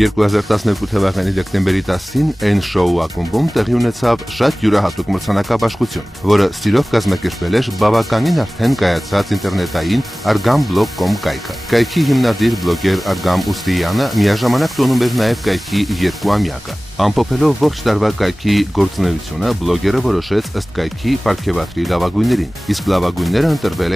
2012 թվականի դեկտեմբերի 10-ին N Show ակումբում տեղի ունեցավ շատ յուրահատուկ մրցանակաբաշխություն, որը ստիլով կազմակերպել էր բավականին արդեն կայացած ինտերնետային argam.com կայքը։ Կայքի հիմնադիր բլոգեր Argam Ուստիյանը միաժամանակ տոնում էր նաև կայքի երկու ամյակը։ Ամփոփելով ողջ տարվա կայքի գործունեությունը, բլոգերը որոշեց ըստ կայքի ապարքեվատրի լավագույններին, իսկ լավագույնները ընտրվել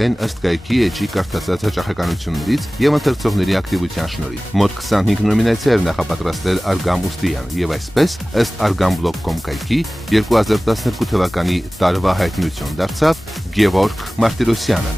են ըստ կայքի էջի կարդացած հաճախականություններից եւ ընթերցողների ակտիվության շնորհիվ։ Մոտ 25 նոմինացիաներ նախապատրաստել Argam Ուստիյան եւ այսպես ըստ argam.com կայքի 2012 թվականի տարվա հայտնություն դարձավ Գևորգ Մարտիրոսյանը։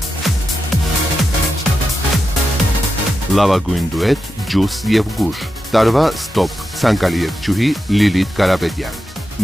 Լավագույն դուետ Ջուս եւ Գուշ Տարվա ստոպ ցանկալի երգչուհի Լիլիթ Կարապետյան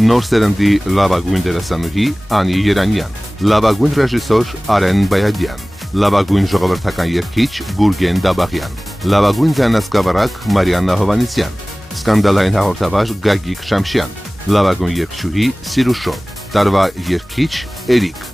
Նոր սերնդի լավագույն դերասանուհի Անի Երանյան Լավագույն ռեժիսոր Արեն Բայադյան Լավագույն ժողովրդական երգիչ Գուրգեն Դաբաղյան Լավագույն ձայնասկավառակ Մարիաննա Հովանեսյան Սկանդալային հաղորդավար Գագիկ Շամշյան Լավագույն երգչուհի Սիրուշո Տարվա երգիչ Էրիկ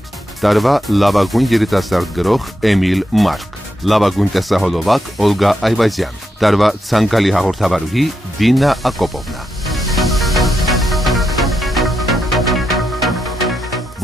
Տարվա լավագույն երիտասարդ գրող Էմիլ Մարկ Լավագույն տեսահոլովակ Օլգա Այվազյան Տարվա ցանկալի հաղորդավարուհի Դինա Ակոպովնա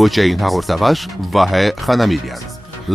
Ոչային հաղորդավար Վահե Խանամիրյան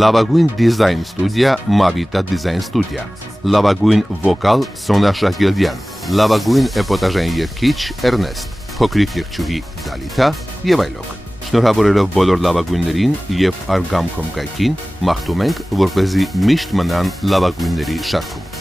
Լավագույն դիզայն ստուդիա Մավիտա դիզայն ստուդիա Լավագույն վոկալ Սոնա Շահգելդյան Լավագույն էպոտաժային երգիչ Էրնեստ Փոքրիկ երգչուհի Դալիթա եւ այլոք Շնորհավորելով բոլոր լավագույններին եւ Argam.com կայքին, մաղթում ենք, որպեսզի միշտ մնան լավագույնների շարքում։